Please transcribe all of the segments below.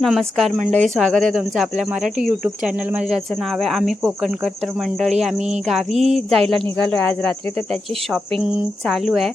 नमस्कार मंडळी स्वागत आहे तुमचं आपल्या मराठी यूट्यूब चॅनलमध्ये ज्याचं नाव आहे आम्ही कोकणकर. तर मंडळी आम्ही गावी जायला निघालो आहे आज रात्री. तर त्याची शॉपिंग चालू आहे.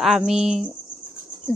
आम्ही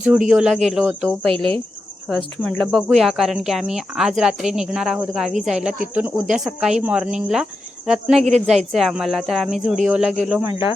झुडिओला गेलो होतो पहिले. फर्स्ट म्हटलं बघूया कारण की आम्ही आज रात्री निघणार आहोत गावी जायला. तिथून उद्या सकाळी मॉर्निंगला रत्नागिरीत जायचं आहे आम्हाला. तर आम्ही झुडिओला गेलो म्हटलं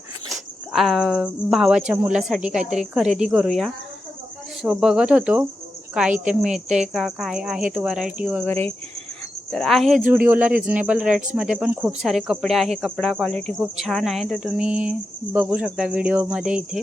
भावाच्या मुलासाठी काहीतरी खरेदी करूया. सो बघत होतो. काय इथे मिळते का काय आहेत व्हरायटी वगैरे. तर आहे झुडिओला रिजनेबल रेट्समध्ये पण खूप सारे कपडे आहे कपडा क्वालिटी खूप छान आहे. तर तुम्ही बघू शकता व्हिडिओमध्ये इथे.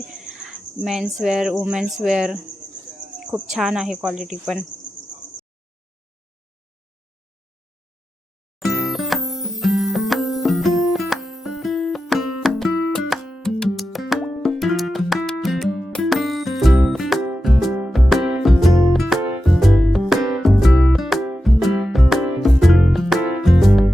मेन्स वेअर वुमेन्स वेअर खूप छान आहे क्वालिटी पण.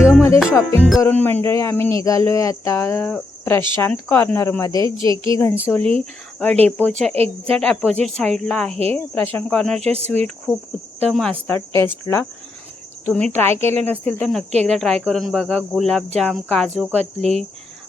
झुडिओमध्ये शॉपिंग करून मंडळी आम्ही निघालो आहे आता प्रशांत कॉर्नरमध्ये जे की घनसोली डेपोच्या एक्झॅक्ट अपोजिट साईडला आहे. प्रशांत कॉर्नरचे स्वीट खूप उत्तम असतात टेस्टला. तुम्ही ट्राय केले नसतील तर नक्की एकदा ट्राय करून बघा. गुलाबजाम काजू कतली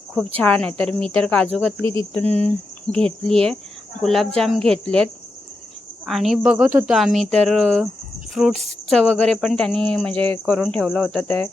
खूप छान आहे. तर मी तर काजू कतली तिथून घेतली आहे गुलाबजाम घेतले आहेत आणि बघत होतो आम्ही तर फ्रूट्सचं वगैरे पण त्यांनी म्हणजे करून ठेवलं होतं. ते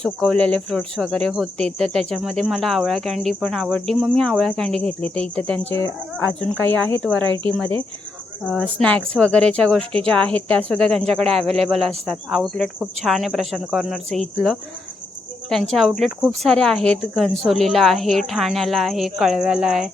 सुकवलेले फ्रुट्स वगैरे होते तर त्याच्यामध्ये मला आवळा कँडी पण आवडली. मग मी आवळा कँडी घेतली तर इथं त्यांचे अजून काही आहेत व्हरायटीमध्ये स्नॅक्स वगैरेच्या गोष्टी ज्या आहेत त्यासुद्धा त्यांच्याकडे अवेलेबल असतात. आउटलेट खूप छान आहे प्रशांत कॉर्नरचं इथलं. त्यांचे आउटलेट खूप सारे आहेत. घनसोलीला आहे ठाण्याला आहे कळव्याला आहे.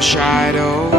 Your shadow,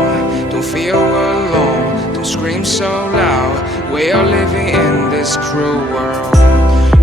don't feel alone, don't scream so loud. We are living in this cruel world.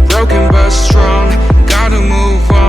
Broken but strong, gotta move on.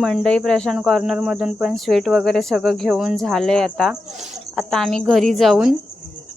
मंडई प्रशांत कॉर्नरमधून पण स्वीट वगैरे सगळं घेऊन झालं आहे आता. आता आम्ही घरी जाऊन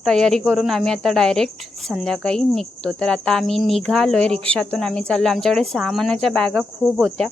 तयारी करून आम्ही आता डायरेक्ट संध्याकाळी निघतो. तर आता आम्ही निघालो आहे रिक्षातून आम्ही चाललो आमच्याकडे सामानाच्या बॅगा खूप होत्या.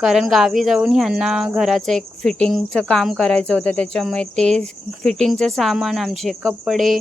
कारण गावी जाऊन ह्यांना घराचं एक फिटिंगचं काम करायचं होतं. त्याच्यामुळे ते फिटिंगचं सामान आमचे कपडे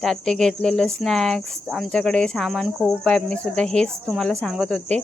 त्यात ते घेतलेलं स्नॅक्स आमच्याकडे सामान खूप आहे. मी सुद्धा हेच तुम्हाला सांगत होते.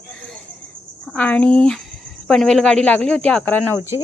आणि पनवेल गाडी लागली होती अकरा नऊची.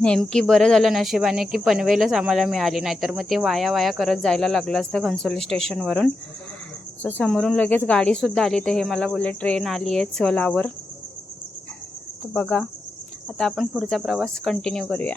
नेमकी बरं झालं नशिबाने की पनवेलच आम्हाला मिळाली नाही तर मग ते वाया वाया करत जायला लागलं असतं घनसोली स्टेशनवरून. सो समोरून लगेच गाडीसुद्धा आली तर हे मला बोलले ट्रेन आली आहे चल आवर. तर बघा आता आपण पुढचा प्रवास कंटिन्यू करूया.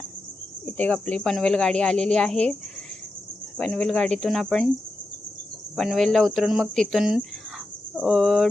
इथे आपली पनवेल गाडी आलेली आहे. पनवेल गाडीतून आपण पनवेलला उतरून मग तिथून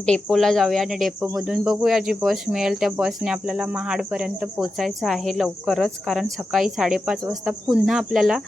डेपोला जाऊया आणि डेपोमधून बघूया जी बस मिळेल त्या बसने आपल्याला महाडपर्यंत पोचायचं आहे लवकरच. कारण सकाळी साडेपाच वाजता पुन्हा आपल्याला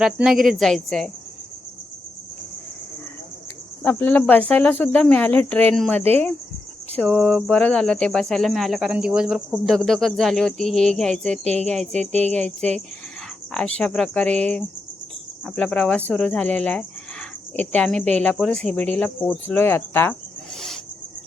रत्नागिरीत जायचं आहे आपल्याला बसायला सुद्धा मिळालं ट्रेनमध्ये. सो बरं झालं ते बसायला मिळालं कारण दिवसभर खूप धगधगत झाली होती. हे घ्यायचे ते घ्यायचे ते घ्यायचे अशा प्रकारे आपला प्रवास सुरू झालेला आहे. येथे आम्ही बेलापूर हेबिडीला पोचलो आहे आत्ता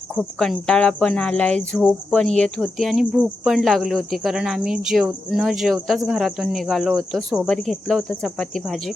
खूप कंटाळा पण आला आहे झोप पण येत होती आणि भूक पण लागली होती कारण आम्ही जेव न जेवताच घरातून निघालो होतो. सोबत घेतलं होतं चपाती भाजी.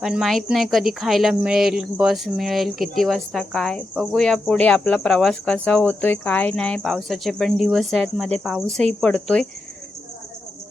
पण माहीत नाही कधी खायला मिळेल बस मिळेल किती वाजता काय. बघूया पुढे आपला प्रवास कसा होतो आहे काय नाही. पावसाचे पण दिवस आहेत मध्ये पाऊसही पडतो आहे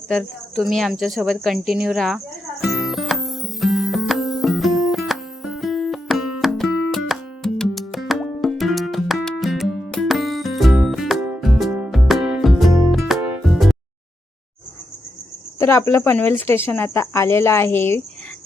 तर तुम्ही आमच्यासोबत कंटिन्यू राहा. तर आपलं पनवेल स्टेशन आता आलेलं आहे.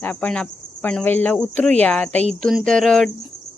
आपण आप- पनवेलला उतरूया. आता इथून तर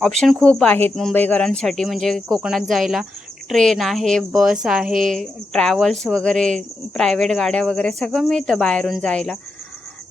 ऑप्शन खूप आहेत मुंबईकरांसाठी. म्हणजे कोकणात जायला ट्रेन आहे बस आहे ट्रॅव्हल्स वगैरे प्रायव्हेट गाड्या वगैरे सगळं मिळतं बाहेरून जायला.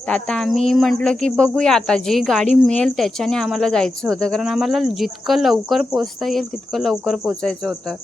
तर आता आम्ही म्हटलं की बघूया आता. जी गाडी मिळेल त्याच्याने आम्हाला जायचं होतं. कारण आम्हाला जितकं लवकर पोचता येईल तितकं लवकर पोचायचं होतं.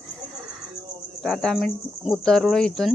तर आता आम्ही उतरलो इथून.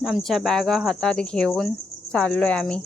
आमच्या बॅगा हातात घेऊन चाललो आहे आम्ही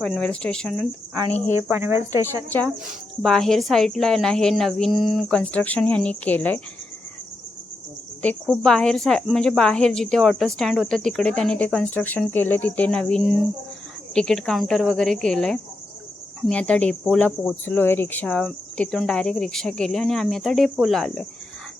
पनवेल स्टेशन आणि हे पनवेल स्टेशनच्या बाहेर साईडला आहे ना हे नवीन कन्स्ट्रक्शन ह्यांनी केलं आहे ते खूप बाहेर सा म्हणजे बाहेर जिथे ऑटो स्टँड होतं तिकडे त्यांनी ते कन्स्ट्रक्शन केलं तिथे नवीन तिकीट काउंटर वगैरे केलं आहे मी आता डेपोला पोचलो आहे रिक्षा तिथून डायरेक्ट रिक्षा केली आणि आम्ही आता डेपोला आलो आहे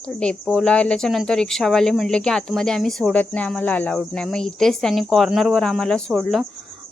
तर डेपोला आल्याच्यानंतर रिक्षावाले म्हटले की आतमध्ये आम्ही सोडत नाही आम्हाला अलाउड नाही. मग इथेच त्यांनी कॉर्नरवर आम्हाला सोडलं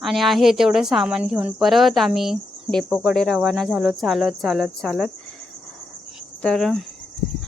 आणि आहे तेवढं सामान घेऊन परत आम्ही डेपोकडे रवाना झालो चालत चालत चालत. तर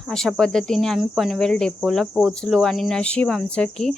अशा पद्धतीने आम्ही पनवेल डेपोला पोचलो आणि नशीब आमचं की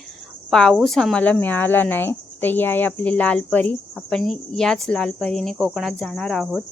पाऊस आम्हाला मिळाला नाही. तर ही आहे आपली लालपरी आपण याच लालपरीने कोकणात जाणार आहोत.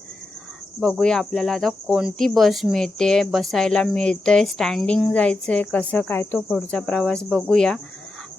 बघूया आपल्याला आता कोणती बस मिळते बसायला मिळतं आहे स्टँडिंग जायचं आहे कसं काय तो पुढचा प्रवास बघूया.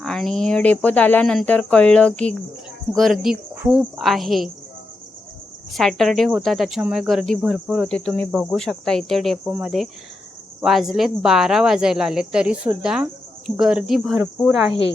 आणि डेपोत आल्यानंतर कळलं की गर्दी खूप आहे. सॅटरडे होता त्याच्यामुळे गर्दी भरपूर होते. तुम्ही बघू शकता इथे डेपोमध्ये वाजलेत बारा वाजायला आले तरीसुद्धा गर्दी भरपूर आहे.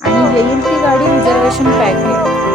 आणि येईल ती गाडी रिझर्वेशन पॅकेट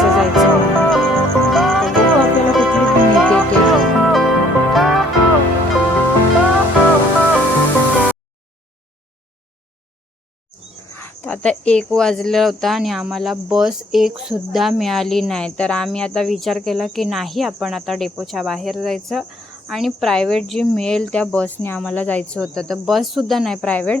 आता एक वाजला होता आणि आम्हाला बस एकसुद्धा मिळाली नाही. तर आम्ही आता विचार केला की नाही आपण आता डेपोच्या बाहेर जायचं आणि प्रायव्हेट जी मिळेल त्या बसने आम्हाला जायचं होतं. तर बससुद्धा नाही प्रायव्हेट.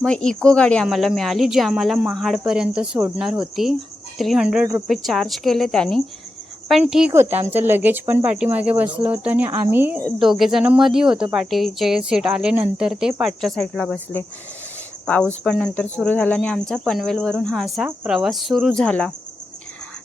मग इको गाडी आम्हाला मिळाली जी आम्हाला महाडपर्यंत सोडणार होती. थ्री हंड्रेड रुपये चार्ज केले त्यांनी. पण ठीक होतं आमचं लगेज पण पाठीमागे बसलं होतं आणि आम्ही दोघेजणं मध्ये होतो. पाठीचे सीट आले नंतर ते पाठच्या साईडला बसले. पाऊस पण नंतर सुरू झाला आणि आमचा पनवेलवरून हा असा प्रवास सुरू झाला.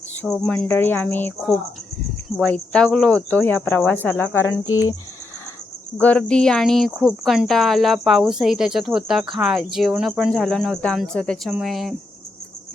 सो मंडळी आम्ही खूप वैतागलो होतो ह्या प्रवासाला कारण की गर्दी आणि खूप कंटाळा आला पाऊसही त्याच्यात होता. खा जेवणं पण झालं नव्हतं आमचं त्याच्यामुळे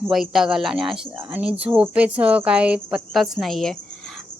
वैताग आला आणि अश आणि झोपेचं काय पत्ताच नाही आहे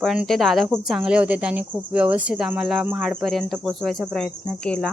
पण ते दादा खूप चांगले होते त्यांनी खूप व्यवस्थित आम्हाला महाडपर्यंत पोचवायचा प्रयत्न केला.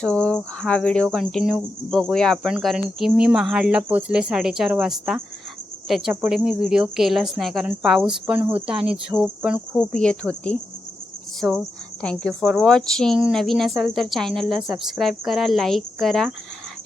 सो हा व्हिडिओ कंटिन्यू बघूया आपण कारण की मी महाडला पोचले साडेचार वाजता. त्याच्यापुढे मी व्हिडिओ केलाच नाही कारण पाऊस पण होता आणि झोप पण खूप येत होती. So thank you for watching नवीन असाल तर चॅनलला सबस्क्राईब करा लाईक करा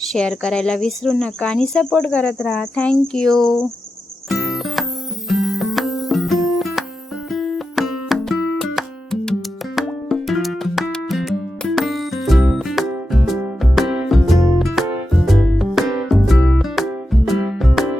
शेअर करायला विसरू नका आणि सपोर्ट करत राहा. थँक्यू